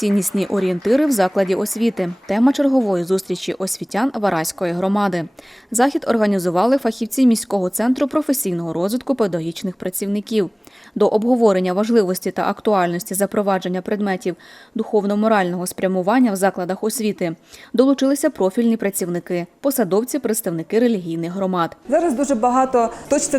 Ціннісні орієнтири в закладі освіти. Тема чергової зустрічі освітян Вараської громади. Захід організували фахівці міського центру професійного розвитку педагогічних працівників. До обговорення важливості та актуальності запровадження предметів духовно-морального спрямування в закладах освіти долучилися профільні працівники, посадовці, представники релігійних громад. Зараз дуже багато точиться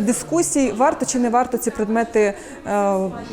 дискусій, варто чи не варто ці предмети е,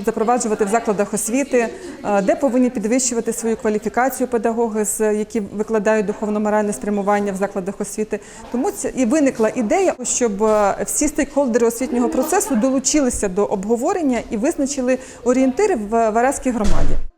запроваджувати в закладах освіти, е, де повинні підвищувати свою кваліфікацію педагоги, які викладають духовно-моральне спрямування в закладах освіти. Тому і виникла ідея, щоб е, всі стейкхолдери освітнього процесу долучилися до обговорення і визначили орієнтири в Вараській громаді.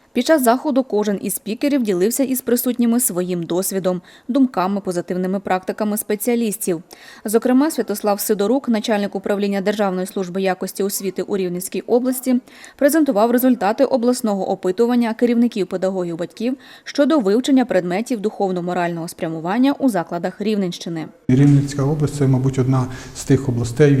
Під час заходу кожен із спікерів ділився із присутніми своїм досвідом, думками, позитивними практиками спеціалістів. Зокрема, Святослав Сидорук, начальник управління Державної служби якості освіти у Рівненській області, презентував результати обласного опитування керівників педагогів батьків щодо вивчення предметів духовно-морального спрямування у закладах Рівненщини. Рівненська область це, мабуть, одна з тих областей, в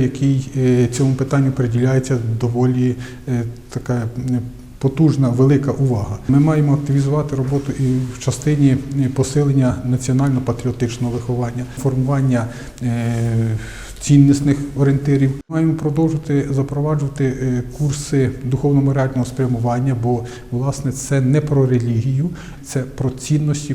якій е, цьому питанню приділяється доволі е, така е, потужна, велика увага. Ми маємо активізувати роботу і в частині е, посилення національно-патріотичного виховання, формування е, ціннісних орієнтирів. Маємо продовжувати запроваджувати е, курси духовно-морального спрямування, бо власне це не про релігію, це про цінності,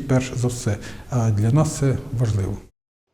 перш за все. А для нас це важливо.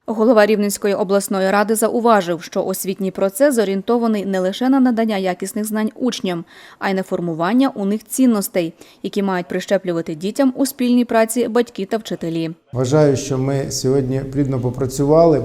Голова Рівненської обласної ради зауважив, що освітній процес зорієнтований не лише на надання якісних знань учням, а й на формування у них цінностей, які мають прищеплювати дітям у спільній праці батьки та вчителі. Вважаю, що ми сьогодні плідно попрацювали.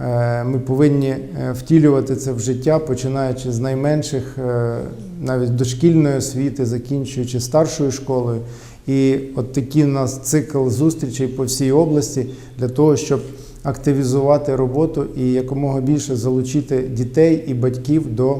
Е, Ми повинні е, втілювати це в життя, починаючи з найменших, е, навіть дошкільної освіти, закінчуючи старшою школою. І от такий у нас цикл зустрічей по всій області для того, щоб активізувати роботу і якомога більше залучити дітей і батьків до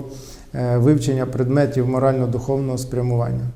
е, вивчення предметів морально-духовного спрямування.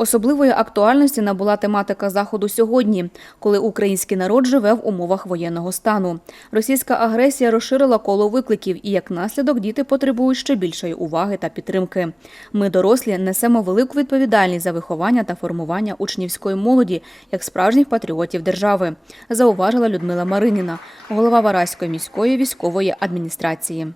Особливої актуальності набула тематика заходу сьогодні, коли український народ живе в умовах воєнного стану. Російська агресія розширила коло викликів, і як наслідок діти потребують ще більшої уваги та підтримки. Ми, дорослі, несемо велику відповідальність за виховання та формування учнівської молоді як справжніх патріотів держави, зауважила Людмила Мариніна, голова Вараської міської військової адміністрації.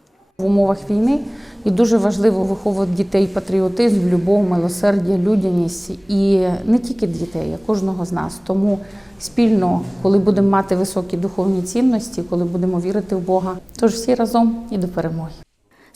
В умовах війни і дуже важливо виховувати дітей патріотизм, любов, милосердя, людяність і не тільки дітей, а кожного з нас. Тому спільно, коли будемо мати високі духовні цінності, коли будемо вірити в Бога, тож всі разом і до перемоги.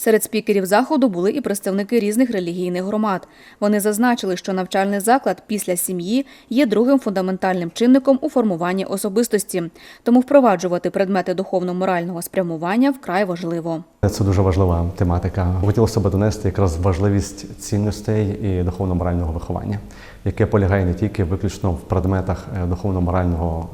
Серед спікерів заходу були і представники різних релігійних громад. Вони зазначили, що навчальний заклад після сім'ї є другим фундаментальним чинником у формуванні особистості, тому впроваджувати предмети духовно-морального спрямування вкрай важливо. Це дуже важлива тематика. Хотілося б донести якраз важливість цінностей і духовно-морального виховання, яке полягає не тільки виключно в предметах е, духовно-морального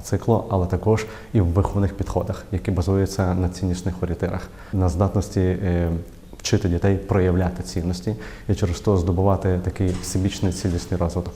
циклу, але також і в виховних підходах, які базуються на ціннісних орієнтирах, на здатності е, вчити дітей проявляти цінності і через то здобувати такий всебічний цілісний розвиток.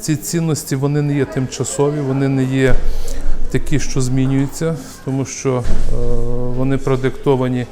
Ці цінності вони не є тимчасові, вони не є такі, що змінюються, тому що е, вони продиктовані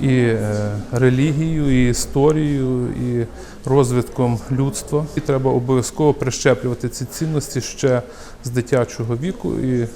і е, релігією, і історією, і розвитком людства. І треба обов'язково прищеплювати ці цінності ще з дитячого віку, і,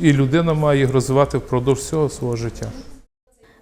і людина має їх розвивати впродовж всього свого життя.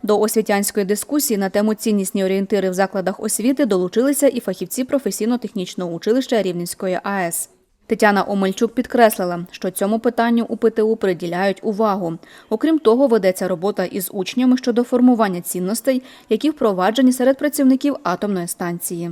До освітянської дискусії на тему ціннісні орієнтири в закладах освіти долучилися і фахівці професійно-технічного училища Рівненської АЕС. Тетяна Омельчук підкреслила, що цьому питанню у ПТУ приділяють увагу. Окрім того, ведеться робота із учнями щодо формування цінностей, які впроваджені серед працівників атомної станції.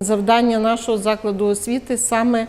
Завдання нашого закладу освіти саме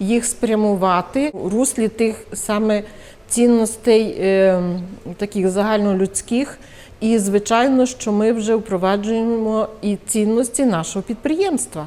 їх спрямувати у руслі тих саме цінностей е, таких загальнолюдських. І звичайно, що ми вже впроваджуємо і цінності нашого підприємства.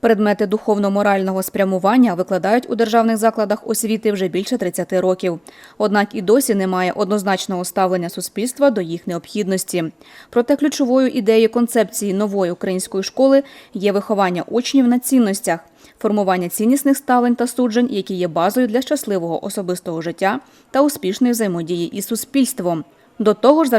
Предмети духовно-морального спрямування викладають у державних закладах освіти вже більше 30 років. Однак і досі немає однозначного ставлення суспільства до їх необхідності. Проте ключовою ідеєю концепції нової української школи є виховання учнів на цінностях, формування ціннісних ставлень та суджень, які є базою для щасливого особистого життя та успішної взаємодії із суспільством. До того ж, за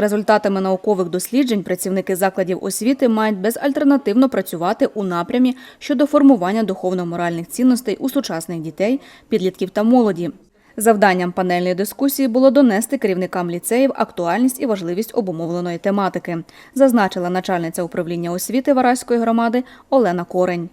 результатами наукових досліджень, працівники закладів освіти мають безальтернативно працювати у напрямі щодо формування духовно-моральних цінностей у сучасних дітей, підлітків та молоді. Завданням панельної дискусії було донести керівникам ліцеїв актуальність і важливість обумовленої тематики, зазначила начальниця управління освіти Вараської громади Олена Корень.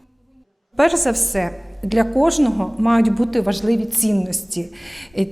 Перш за все, для кожного мають бути важливі цінності,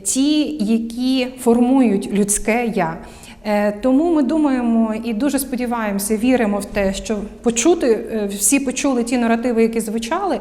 ті, які формують людське я. Е, Тому ми думаємо і дуже сподіваємося, віримо в те, що почути е, всі почули ті наративи, які звучали.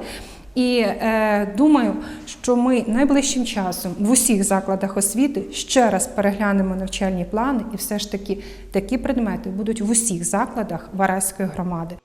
І е, думаю, що ми найближчим часом в усіх закладах освіти ще раз переглянемо навчальні плани, і все ж таки такі предмети будуть в усіх закладах Вараської громади.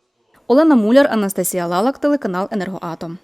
Олена Муляр, Анастасія Лалак, телеканал Енергоатом.